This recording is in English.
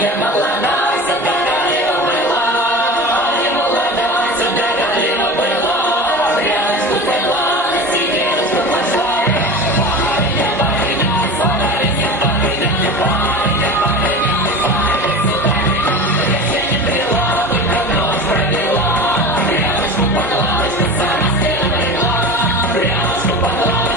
Yeah, my life.